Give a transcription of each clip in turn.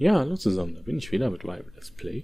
Ja, hallo zusammen, da bin ich wieder mit Rival Let's Play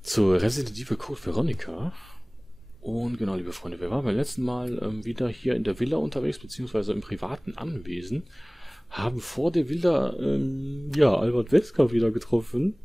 zur Resident Evil Code Veronica. Und genau, liebe Freunde, wir waren beim letzten Mal ähm, wieder hier in der Villa unterwegs, beziehungsweise im privaten Anwesen. Haben vor der Villa, ähm, ja, Albert Wesker wieder getroffen,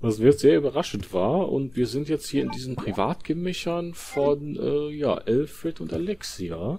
was mir sehr überraschend war. Und wir sind jetzt hier in diesen Privatgemächern von, äh, ja, Alfred und Alexia.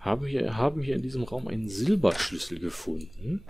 Haben hier, haben hier in diesem Raum einen Silberschlüssel gefunden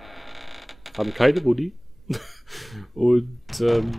haben keine Buddy. Und ähm,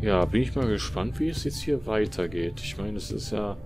ja, bin ich mal gespannt, wie es jetzt hier weitergeht. Ich meine, es ist ja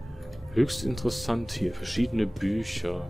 höchst interessant hier. Verschiedene Bücher.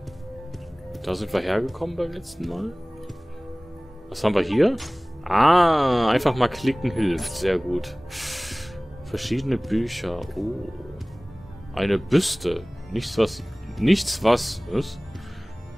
Da sind wir hergekommen beim letzten Mal. Was haben wir hier? Ah, einfach mal klicken hilft. Sehr gut. Verschiedene Bücher. Oh. Eine Büste. Nichts was... Nichts was... Was?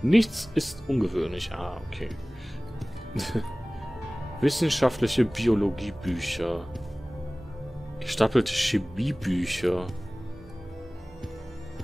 Nichts ist ungewöhnlich. Ah, okay. Wissenschaftliche Biologiebücher. Gestapelte Chemiebücher.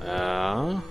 Ja.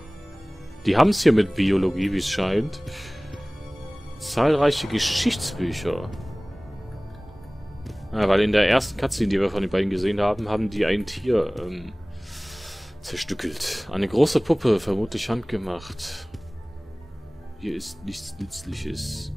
Die haben es hier mit Biologie, wie es scheint. Zahlreiche Geschichtsbücher. Ja, weil in der ersten Cutscene, die wir von den beiden gesehen haben, haben die ein Tier ähm, zerstückelt. Eine große Puppe, vermutlich handgemacht. Hier ist nichts Nützliches.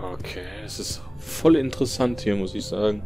Okay, es ist voll interessant hier, muss ich sagen.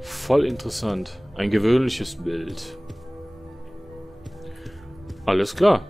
Voll interessant. Ein gewöhnliches Bild. Alles klar.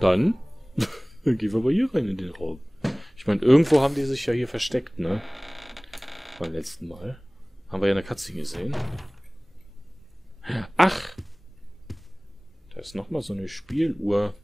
Dann gehen wir mal hier rein in den Raum. Ich meine, irgendwo haben die sich ja hier versteckt, ne? Beim letzten Mal. Haben wir ja eine Katze gesehen. Ach! Da ist nochmal so eine Spieluhr.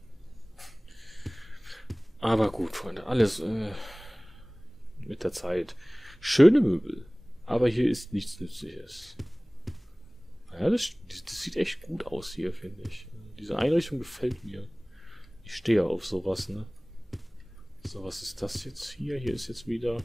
Aber gut, Freunde, alles... Äh mit der Zeit. Schöne Möbel, aber hier ist nichts Nützliches. Ja, das, das sieht echt gut aus hier, finde ich. Diese Einrichtung gefällt mir. Ich stehe auf sowas, ne? So, was ist das jetzt hier? Hier ist jetzt wieder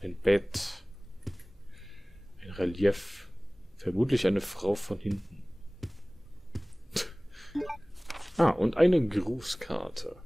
ein Bett. Ein Relief. Vermutlich eine Frau von hinten. ah, und eine Grußkarte.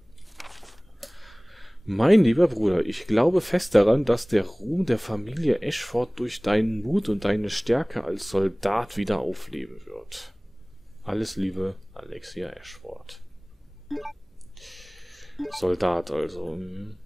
Mein lieber Bruder, ich glaube fest daran, dass der Ruhm der Familie Ashford durch deinen Mut und deine Stärke als Soldat wieder aufleben wird. Alles Liebe, Alexia Ashford. Soldat also. Hm.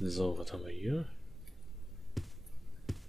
So, was haben wir hier?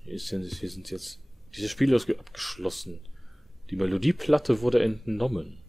Hier, denn, hier sind jetzt... Dieses Spiel ist abgeschlossen. Die Melodieplatte wurde entnommen.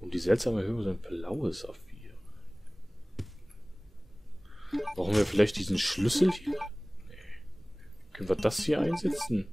Und die seltsame Höhe sind blaues auf Brauchen wir vielleicht diesen Schlüssel hier? Nee. Können wir das hier einsetzen?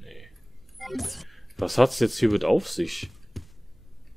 Nee. Was hat's jetzt hier mit auf sich?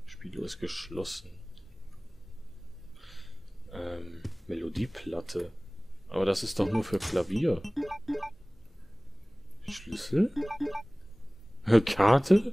Spiel ist geschlossen. Ähm, Melodieplatte. Aber das ist doch nur für Klavier. Schlüssel? Karte?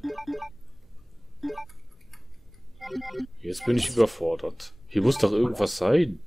Jetzt bin ich überfordert. Hier muss doch irgendwas sein.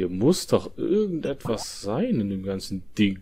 Hier muss doch irgendetwas sein in dem ganzen Ding.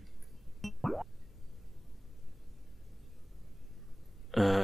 Äh,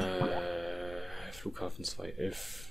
Flughafen 2F.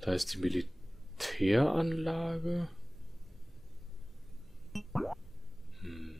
Da ist die Militäranlage. Hm.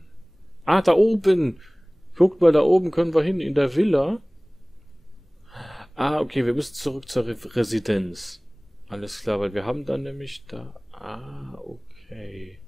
Ah, da oben! Guckt mal, da oben können wir hin, in der Villa. Ah, okay, wir müssen zurück zur Re Residenz. Alles klar, weil wir haben dann nämlich da... Ah, okay.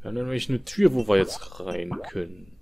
Wir haben nämlich eine Tür, wo wir jetzt rein können.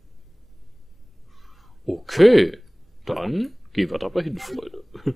Okay, dann gehen wir dabei hin, Freunde.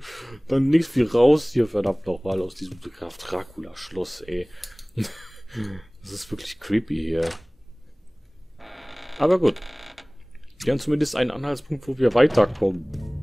dann nichts wie raus hier, verdammt nochmal, aus diesem Graf Dracula-Schloss, ey. das ist wirklich creepy hier. Aber gut. Wir haben zumindest einen Anhaltspunkt, wo wir weiterkommen.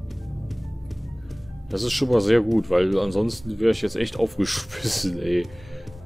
Das ist schon mal sehr gut, weil ansonsten wäre ich jetzt echt aufgeschmissen, ey.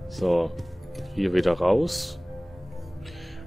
So. Hier wieder raus.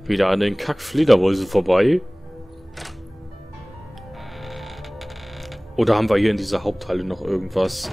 Wieder an den Kack-Fledermäusen vorbei. Oder haben wir hier in dieser Haupthalle noch irgendwas?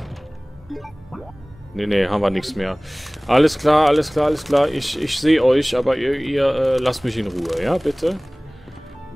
Nee, nee, haben wir nichts mehr. Alles klar, alles klar, alles klar. Ich, ich sehe euch, aber ihr, ihr äh, lasst mich in Ruhe, ja, bitte?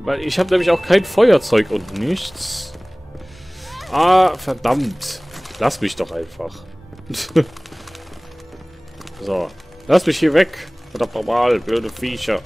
Weil ich habe nämlich auch kein Feuerzeug und nichts. Ah, verdammt. Lass mich doch einfach. so. Lass mich hier weg. Verdammt normal, blöde Viecher.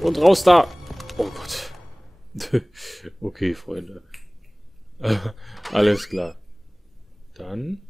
Und raus da. Oh Gott. okay, Freunde. Alles klar. Dann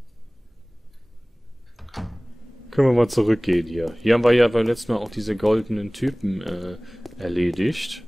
können wir mal zurückgehen hier. Hier haben wir ja beim letzten Mal auch diese goldenen Typen äh, erledigt.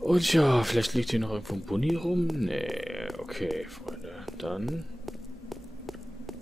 Und ja, vielleicht liegt hier noch irgendwo ein Bunny rum. Nee, okay, Freunde. Dann...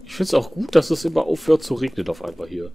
Ich finde es auch gut, dass es immer aufhört zu regnen auf einmal hier.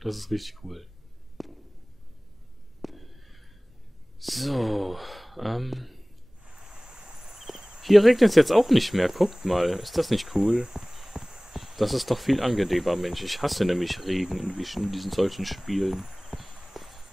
Das ist richtig cool. So, ähm... Hier regnet es jetzt auch nicht mehr. Guckt mal. Ist das nicht cool? Das ist doch viel angenehmer, Mensch. Ich hasse nämlich Regen in, in diesen solchen Spielen.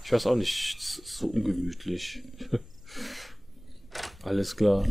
Ich weiß auch nicht. So ungemütlich. Alles klar.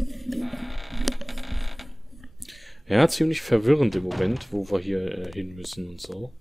Ja, ziemlich verwirrend im Moment, wo wir hier äh, hin müssen und so.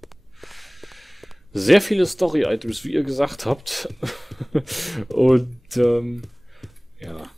Sehr viele Story-Items, wie ihr gesagt habt. und, ähm, ja.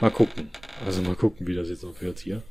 Mal gucken. Also mal gucken, wie das jetzt wird hier.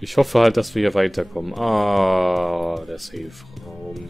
Ich hoffe halt, dass wir hier weiterkommen. Ah, der Safe-Raum.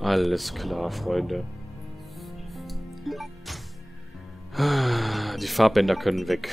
Alles klar, Freunde. Ah, die Farbbänder können weg.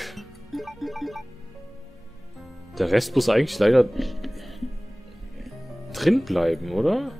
Der Rest muss eigentlich leider drin bleiben, oder?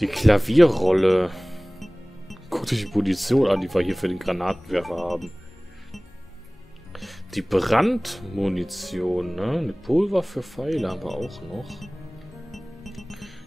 Die Klavierrolle. Guckt euch die Munition an, die wir hier für den Granatenwerfer haben. Die Brandmunition, ne? Eine Pulver für Pfeile haben wir auch noch.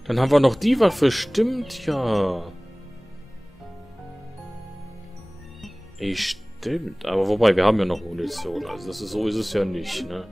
Dann haben wir noch die Waffe, stimmt ja. Ich stimmt. Aber wobei, wir haben ja noch Munition. Also das ist, so ist es ja nicht, ne?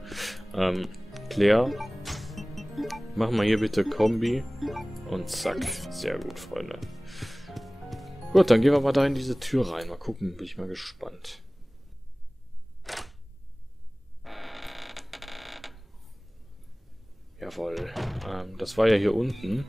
Ähm, Claire. Mach mal hier bitte Kombi. Und zack. Sehr gut, Freunde. Gut, dann gehen wir mal da in diese Tür rein. Mal gucken, bin ich mal gespannt. Jawohl. Ähm, das war ja hier unten.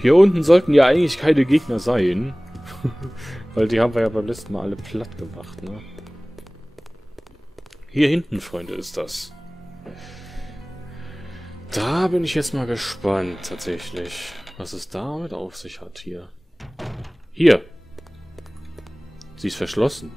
Hier unten sollten ja eigentlich keine Gegner sein. Weil die haben wir ja beim letzten Mal alle platt gemacht, ne? Hier hinten, Freunde, ist das. Da bin ich jetzt mal gespannt, tatsächlich was es damit auf sich hat hier. Hier. Sie ist verschlossen.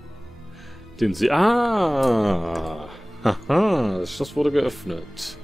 Den sie... Ah! Haha, das Schloss wurde geöffnet.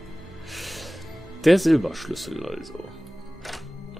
Der Silberschlüssel also.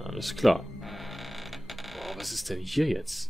Alles klar. Oh, was ist denn hier jetzt?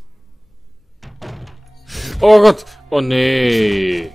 Oh Gott! Oh nee!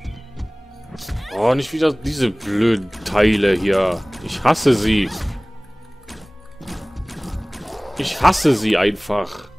Oh, nicht wieder diese blöden Teile hier. Ich hasse sie. Ich hasse sie einfach.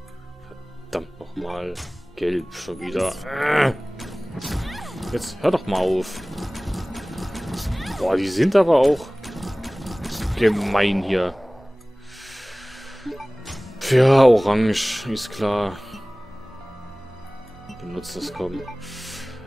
Verdammt nochmal. Gelb schon wieder. Äh. Jetzt hör doch mal auf. Boah, die sind aber auch gemein hier. Ja, orange, ist klar. Benutzt das kommen.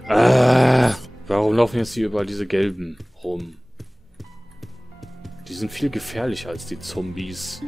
Äh, warum laufen jetzt hier überall diese gelben rum? Die sind viel gefährlicher als die Zombies.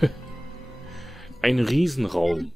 Ein Riesenraum.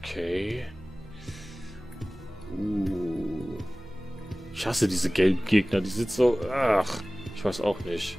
Okay. Uh. Ich hasse diese gelben Gegner. Die sind so... Ach, ich weiß auch nicht.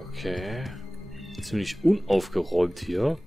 Okay. Ziemlich unaufgeräumt hier.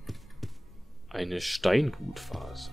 Eine Steingutphase.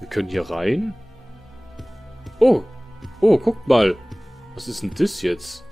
Wir können hier rein. Oh. Oh, guckt mal. Was ist denn das jetzt?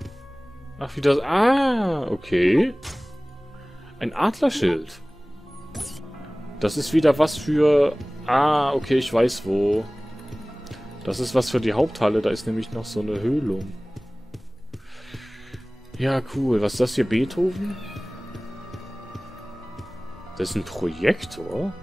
Ach, wie das... Ah, okay. Ein Adlerschild. Das ist wieder was für... Ah, okay, ich weiß wo. Das ist was für die Haupthalle. Da ist nämlich noch so eine Höhlung. Ja, cool. Was ist das hier? Beethoven? Das ist ein Projektor?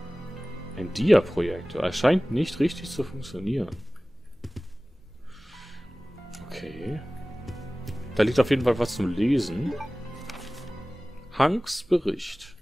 Ein Dia-Projektor. Er scheint nicht richtig zu funktionieren. Okay. Da liegt auf jeden Fall was zum Lesen. Hanks Bericht.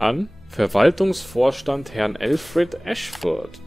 An Verwaltungsvorstand Herrn Alfred Ashford.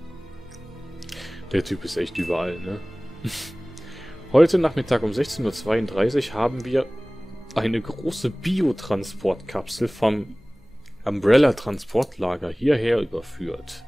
Der Typ ist echt überall, ne? Heute Nachmittag um 16.32 Uhr haben wir eine große Biotransportkapsel vom Umbrella Transportlager hierher überführt.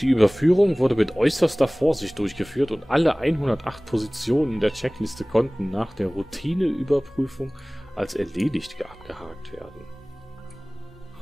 Die Überführung wurde mit äußerster Vorsicht durchgeführt und alle 108 Positionen in der Checkliste konnten nach der Routineüberprüfung als erledigt abgehakt werden.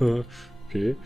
okay.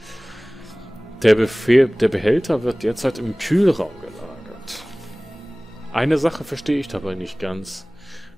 Der, Befehl, der Behälter wird derzeit im Kühlraum gelagert. Eine Sache verstehe ich dabei nicht ganz.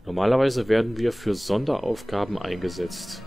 Normalerweise werden wir für Sonderaufgaben eingesetzt.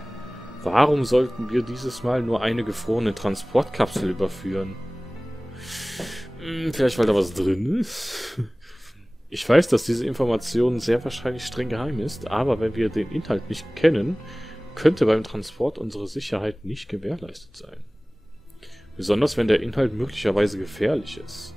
Warum sollten wir dieses Mal nur eine gefrorene Transportkapsel überführen? Hm, vielleicht weil da was drin ist? Ich weiß, dass diese Information sehr wahrscheinlich streng geheim ist, aber wenn wir den Inhalt nicht kennen, könnte beim Transport unsere Sicherheit nicht gewährleistet sein. Besonders wenn der Inhalt möglicherweise gefährlich ist.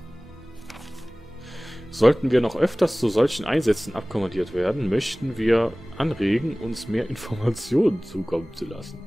Sollten wir noch öfters zu solchen Einsätzen abkommandiert werden, möchten wir anregen, uns mehr Informationen zukommen zu lassen.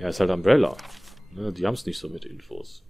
Ja, ist halt Umbrella. Ne, die haben es nicht so mit Infos.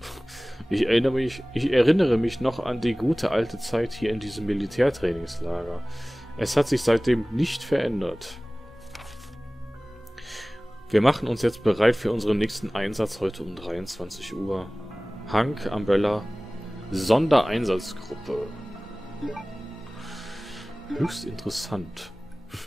Ich erinnere, mich, ich erinnere mich noch an die gute alte Zeit hier in diesem Militärtrainingslager. Es hat sich seitdem nicht verändert. Wir machen uns jetzt bereit für unseren nächsten Einsatz heute um 23 Uhr. Hank, Umbrella, Sondereinsatzgruppe. Höchst interessant.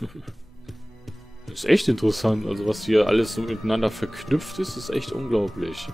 ist echt interessant. Also was hier alles so miteinander verknüpft ist, ist echt unglaublich.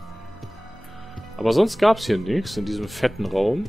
Aber sonst gab es hier nichts in diesem fetten Raum.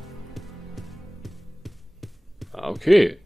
Ah, okay.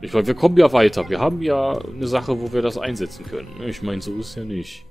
Ich meine, wir kommen ja weiter. Wir haben ja eine Sache, wo wir das einsetzen können. Ich meine, so ist ja nicht.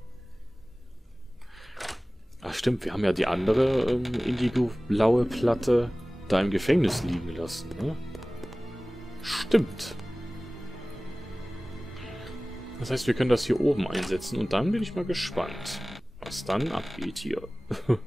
Ach stimmt, wir haben ja die andere ähm, indigo-blaue Platte da im Gefängnis liegen lassen, ne? Stimmt. Das heißt, wir können das hier oben einsetzen und dann bin ich mal gespannt, was dann abgeht hier.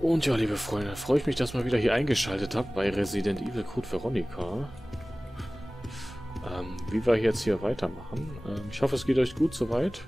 Und ja, liebe Freunde, freue ich mich, dass mal wieder hier eingeschaltet habt bei Resident Evil Code Veronica. Ähm, wie wir jetzt hier weitermachen. Ähm, ich hoffe, es geht euch gut soweit.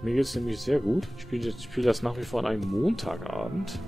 Mir geht es nämlich sehr gut. Ich spiele spiel das nach wie vor an einem Montagabend.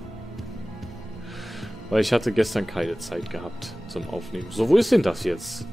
Weil ich hatte gestern keine Zeit gehabt zum Aufnehmen. So, wo ist denn das jetzt?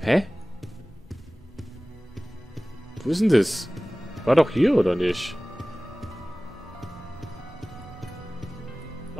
Hä? Wo ist denn das? War doch hier, oder nicht?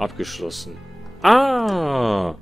Abgeschlossen. Ah!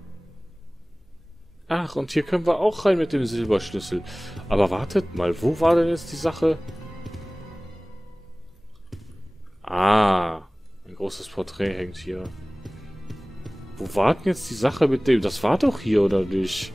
Ach, und hier können wir auch rein mit dem Silberschlüssel. Aber wartet mal, wo war denn jetzt die Sache? Ah, ein großes Porträt hängt hier. Wo war denn jetzt die Sache mit dem? Das war doch hier, oder nicht?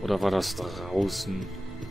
Oder war das draußen?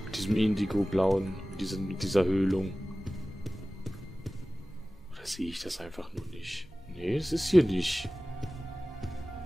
Mit diesem Indigo-blauen, mit dieser Höhlung? Sehe ich das einfach nur nicht. Nee, es ist hier nicht.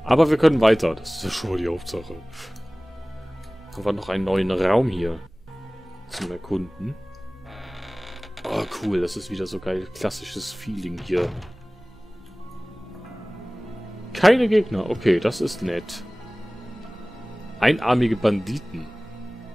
Aber wir können weiter. Das ist ja schon mal die Hauptsache. Haben wir noch einen neuen Raum hier zum Erkunden. Oh, cool. Das ist wieder so geil. Klassisches Feeling hier. Keine Gegner. Okay, das ist nett. Einarmige Banditen.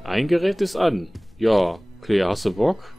Ein Gerät ist an. Ja, Claire, hast du Bock?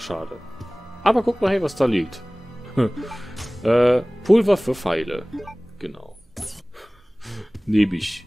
Schade. Aber guck mal, hey, was da liegt. äh, Pulver für Pfeile. Genau. Ich.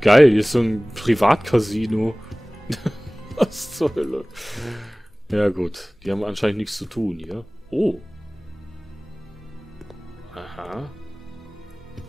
Geil, hier ist so ein Privatcasino. was zur Hölle? Ja gut, die haben anscheinend nichts zu tun hier. Oh. Aha.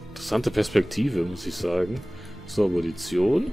Interessante Perspektive, muss ich sagen. So, Munition.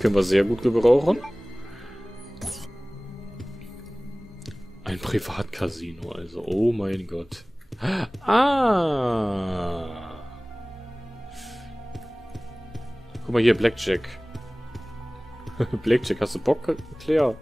Können wir sehr gut gebrauchen. Ein Privatcasino, also. Oh mein Gott. Ah. Guck mal hier, Blackjack. Blackjack, hast du Bock, Claire?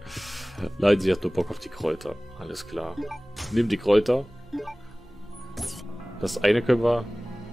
Nein, sie hat nur Bock auf die Kräuter. Alles klar. Nimm die Kräuter. Das eine können wir...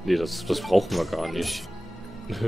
Nee, das, das brauchen wir gar nicht.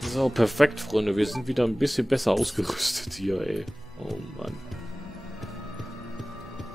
so, perfekt, Freunde. Wir sind wieder ein bisschen besser ausgerüstet hier, ey. Oh Mann.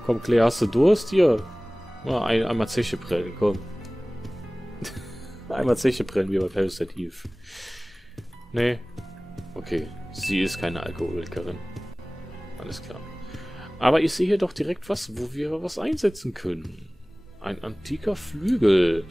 Komm, Claire, hast du Durst hier? Mal ein, einmal Zeche prellen, komm. einmal Zeche prellen, wie bei Eve. Nee. Okay, sie ist keine Alkoholikerin. Alles klar. Aber ich sehe hier doch direkt was, wo wir was einsetzen können. Ein antiker Flügel.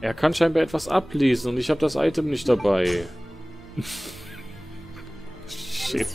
Er kann scheinbar etwas ablesen und ich habe das Item nicht dabei. Shit.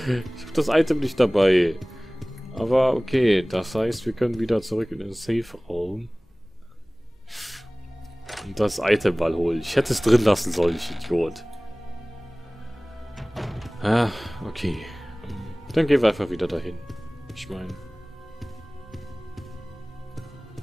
Ich habe das Item nicht dabei. Aber okay, das heißt, wir können wieder zurück in den Safe-Raum. Und das Item mal holen. Ich hätte es drin lassen sollen, ich Idiot. Ah, okay. Dann gehen wir einfach wieder dahin. Ich meine...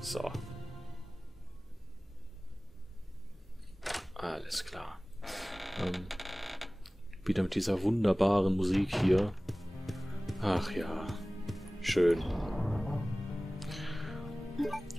So. Alles klar. Ähm, wieder mit dieser wunderbaren Musik hier. Ach ja. Schön.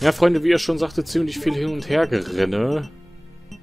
Ja, Freunde, wie er schon sagte, ziemlich viel hin und her gerenne.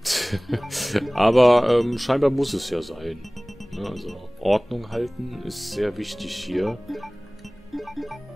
Aber ähm, scheinbar muss es ja sein. Ne, also Ordnung halten ist sehr wichtig hier.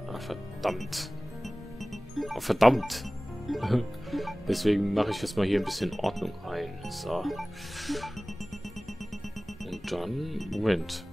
Ah, verdammt. Oh, verdammt. Deswegen mache ich jetzt mal hier ein bisschen Ordnung rein. So. Und dann... Moment.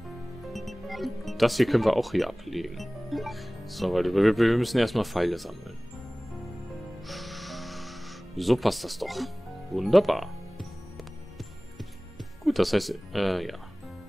Das hier können wir auch hier ablegen. So, weil wir, wir müssen erstmal Pfeile sammeln. So passt das doch. Wunderbar. Gut, das heißt, äh, ja.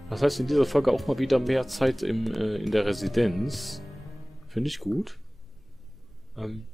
Das heißt in dieser Folge auch mal wieder mehr Zeit im, äh, in der Residenz. Finde ich gut. Ähm,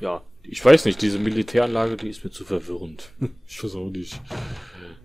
ja, ich weiß nicht, diese Militäranlage, die ist mir zu verwirrend. ich weiß auch nicht.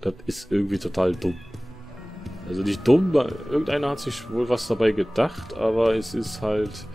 Das ist irgendwie total dumm. Also nicht dumm, irgendeiner hat sich wohl was dabei gedacht, aber es ist halt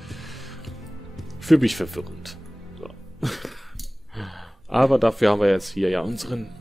für mich verwirrend. So. aber dafür haben wir jetzt hier ja unseren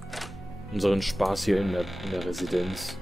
unseren Spaß hier in der, in der Residenz.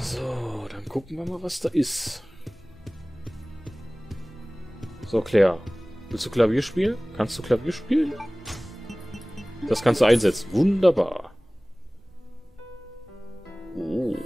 So, dann gucken wir mal, was da ist. So, Claire. Willst du Klavier spielen? Kannst du Klavier spielen? Das kannst du einsetzen. Wunderbar. Oh.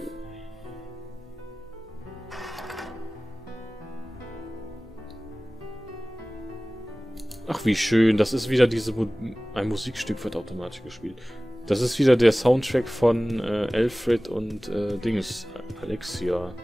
Ach, wie schön. Das ist wieder diese... Mu ein Musikstück wird automatisch gespielt. Das ist wieder der Soundtrack von äh, Alfred und äh, Dinges. Alexia.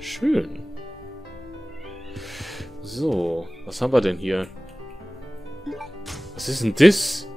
Schön. So, was haben wir denn hier? Was ist denn das?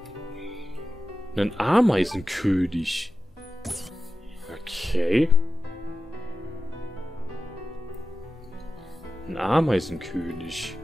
Ein Ameisenkönig. Okay. Ein Ameisenkönig.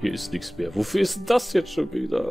Hier ist nichts mehr. Wofür ist das jetzt schon wieder?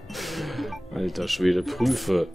Alter Schwede, prüfe.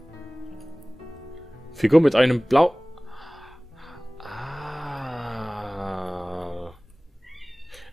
Figur mit einem blau... Ah.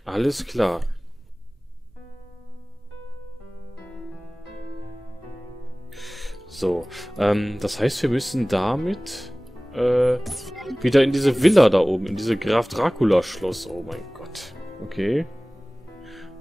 Alles klar. So, ähm, das heißt, wir müssen damit äh, wieder in diese Villa da oben, in diese Graf Dracula Schloss. Oh mein Gott. Okay.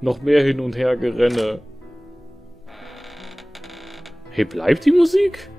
Noch mehr hin und her gerenne. Hey, bleibt die Musik?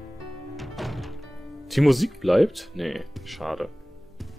Die Musik bleibt? Nee, schade.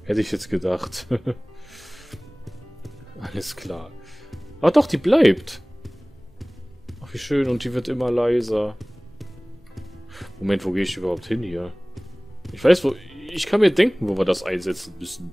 Hätte ich jetzt gedacht. Alles klar. Ah doch, die bleibt. Ach, wie schön. Und die wird immer leiser. Moment, wo gehe ich überhaupt hin hier? Ich weiß, wo... Ich kann mir denken, wo wir das einsetzen müssen.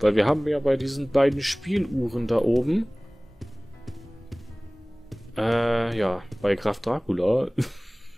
Weil wir haben ja bei diesen beiden Spieluhren da oben äh, ja, bei Graf Dracula.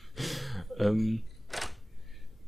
ähm,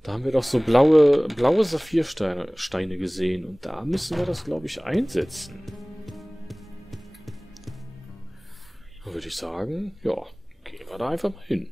da haben wir doch so blaue, blaue Saphirsteine Steine gesehen. Und da müssen wir das, glaube ich, einsetzen. Würde ich sagen, ja, gehen wir da einfach mal hin.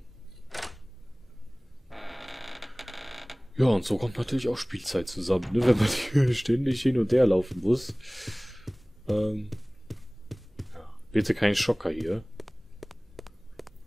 Ja, und so kommt natürlich auch Spielzeit zusammen, ne, wenn man hier ständig hin und her laufen muss. Ähm, ja, bitte kein Schocker hier.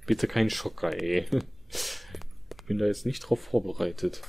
Bitte kein Schocker, ey. Ich bin da jetzt nicht drauf vorbereitet.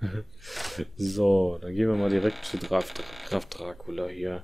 so, dann gehen wir mal direkt zu Graf, Graf Dracula hier.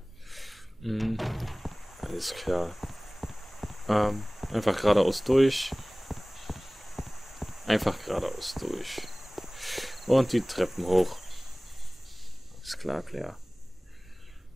Mhm. Alles klar. Ähm, einfach geradeaus durch. Einfach geradeaus durch. Und die Treppen hoch. Ist klar, Claire.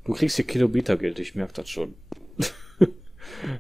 Du kriegst hier Kilometergeld, ich merke das schon.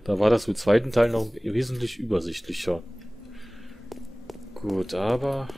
Da war das im zweiten Teil noch wesentlich übersichtlicher. Gut, aber...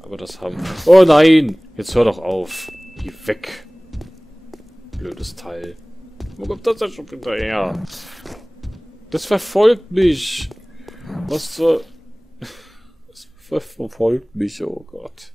Aber das haben... Oh nein! Jetzt hör doch auf. Geh weg. Blödes Teil. Wo kommt das denn schon hinterher? Das verfolgt mich. Was zur... Verfolgt mich, oh Gott.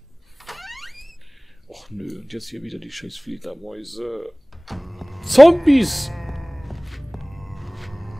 Och nö, und jetzt hier wieder die scheiß Fledermäuse. Zombies!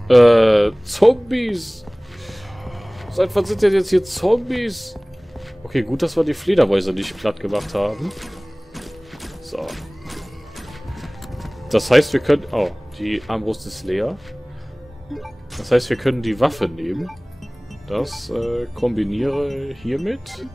Äh, Zombies! Seit wann sind denn jetzt hier Zombies? Okay, gut, dass wir die Fledermäuse nicht platt gemacht haben. So. Das heißt, wir können... Oh, die Armbrust ist leer. Das heißt, wir können die Waffe nehmen. Das äh, kombiniere hiermit.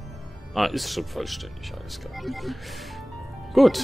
Ah, ist schon vollständig, alles klar. Gut.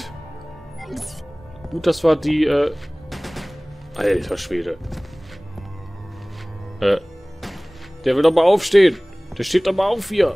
Gut, das war die, äh... Alter Schwede. Äh... Der will doch mal aufstehen. Der steht doch mal auf hier.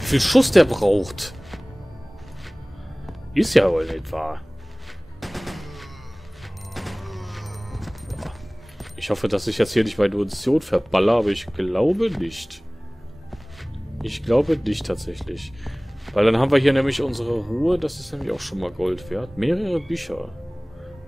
Wie viel Schuss der braucht. Ist ja wohl nicht wahr. Ich hoffe, dass ich jetzt hier nicht meine Munition verballer, aber ich glaube nicht. Ich glaube nicht tatsächlich. Weil dann haben wir hier nämlich unsere Ruhe. Das ist nämlich auch schon mal Gold wert. Mehrere Bücher.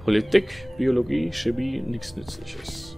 Politik, Biologie, Chemie, nichts Nützliches.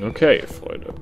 Okay, Freunde.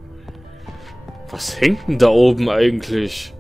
Was hängt denn da oben eigentlich?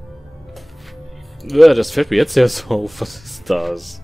Ja, das fällt mir jetzt erst auf. Was ist das?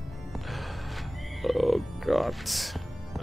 Oh Gott.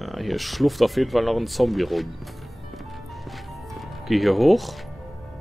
Ja, hier schluft auf jeden Fall noch ein Zombie rum. Geh hier hoch.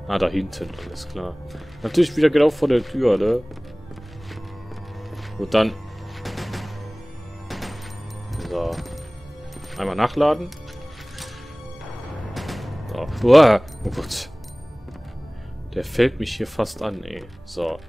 Ah, da hinten, alles klar. Natürlich wieder genau vor der Tür, ne? Gut, dann. So. Einmal nachladen. So. Uah. Oh Gott. Der fällt mich hier fast an, ey. So.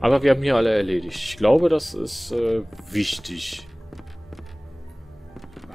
Aber wir haben hier alle erledigt. Ich glaube, das ist äh, wichtig.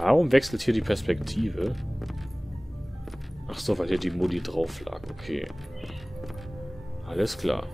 Warum wechselt hier die Perspektive? Ach so, weil hier die Modi drauf lag. Okay. Alles klar.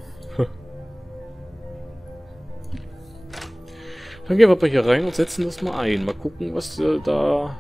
Dann gehen wir mal hier rein und setzen das mal ein. Mal gucken, was äh, da...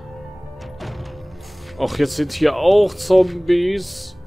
Ach, jetzt sind hier auch Zombies.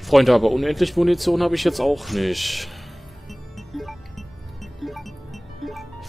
Freunde, aber unendlich Munition habe ich jetzt auch nicht.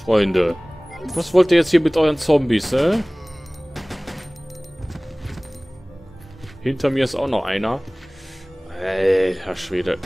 Freunde. Was wollt ihr jetzt hier mit euren Zombies, äh? Hinter mir ist auch noch einer. Alter Schwede.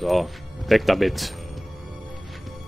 So, weg damit.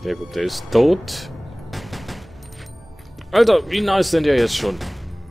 Sehr gut, der ist tot. Alter, wie nah ist denn der jetzt schon?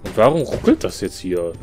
Und warum ruckelt das jetzt hier?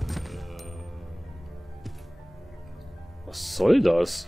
Was soll das?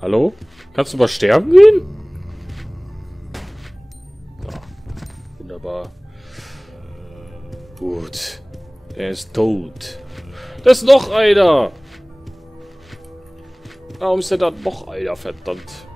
Hallo? Kannst du mal sterben gehen? Wunderbar. Gut. Er ist tot. Da ist noch einer! Warum ist denn da noch einer, verdammt?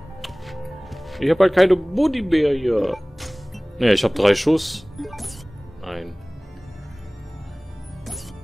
Ich habe halt keine Muni mehr hier. Ne, ich habe drei Schuss. Nein.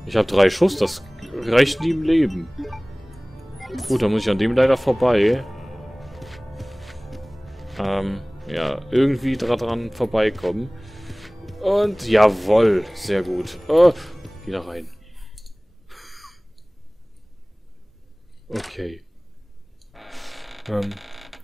Ich habe drei Schuss, das reicht nie im Leben. Gut, dann muss ich an dem leider vorbei. Ähm, ja, irgendwie dran vorbeikommen. Und jawoll, sehr gut. Oh, wieder rein. Okay. Ähm,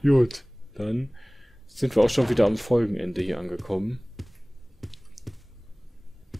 gut. Dann sind wir auch schon wieder am Folgenende hier angekommen.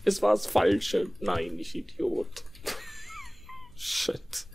Es war das Falsche. Nein, ich Idiot. Shit.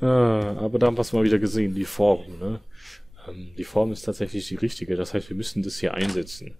Ah, aber da haben wir es mal wieder gesehen, die Form, ne? Ähm, die Form ist tatsächlich die richtige. Das heißt, wir müssen das hier einsetzen.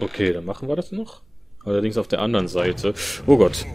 Okay, dann machen wir das noch. Allerdings auf der anderen Seite. Oh Gott.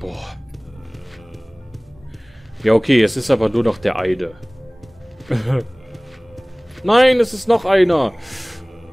Boah. Ja, okay, es ist aber nur noch der eine. Nein, es ist noch einer.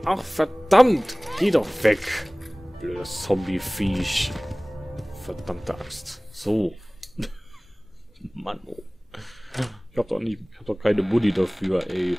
Ach, verdammt. Geh doch weg. Blödes Zombie-Viech. Verdammte Axt. So. Mann, oh. Ich hab doch nicht, ich hab doch keine Buddy dafür, ey.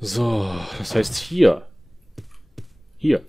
So, das heißt hier. Hier,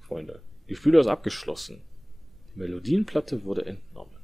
Freunde. Die Spüle ist abgeschlossen. Die Melodienplatte wurde entnommen.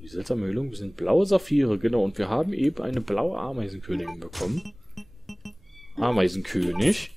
Die seltsame Hüllung sind blaue Saphire, genau. Und wir haben eben eine blaue Ameisenkönigin bekommen. Ameisenkönig.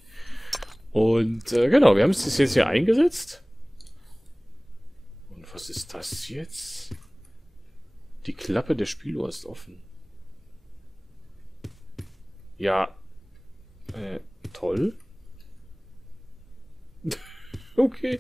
Und äh, genau, wir haben es jetzt hier eingesetzt. Und was ist das jetzt? Die Klappe der Spieluhr ist offen. Ja. Äh, toll. okay.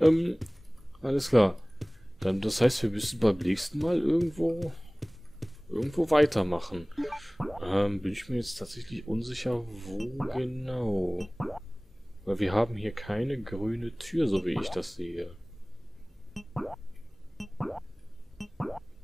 Ähm, alles klar. Dann, das heißt, wir müssen beim nächsten Mal irgendwo irgendwo weitermachen. Ähm, bin ich mir jetzt tatsächlich unsicher, wo genau. Weil wir haben hier keine grüne Tür, so wie ich das sehe.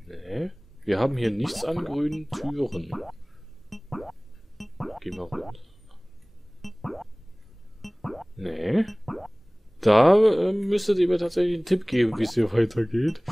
Nee. Wir haben hier nichts an grünen Türen. Geh mal runter. Nee. Da äh, müsstet ihr mir tatsächlich einen Tipp geben, wie es hier weitergeht.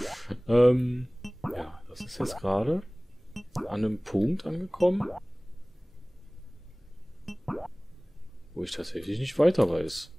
Ähm, ja, das ist jetzt gerade an einem Punkt angekommen, wo ich tatsächlich nicht weiter weiß.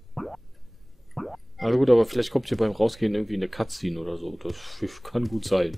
Also gut, aber vielleicht kommt hier beim Rausgehen irgendwie eine Cutscene oder so. Das kann gut sein.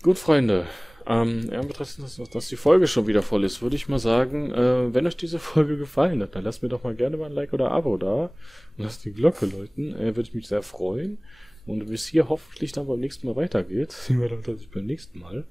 Gut, Freunde. Ähm, ja, betreffend, dass, dass die Folge schon wieder voll ist, würde ich mal sagen, äh, wenn euch diese Folge gefallen hat, dann lasst mir doch mal gerne mal ein Like oder Abo da und lasst die Glocke läuten. Äh, würde ich mich sehr freuen. Und bis hier hoffentlich dann beim nächsten Mal weitergeht, sehen wir dann tatsächlich beim nächsten Mal.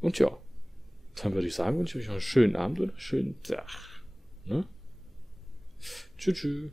Und ja, dann würde ich sagen, wünsche ich euch noch einen schönen Abend oder einen schönen Tag. Ne? Tschüss. tschüss.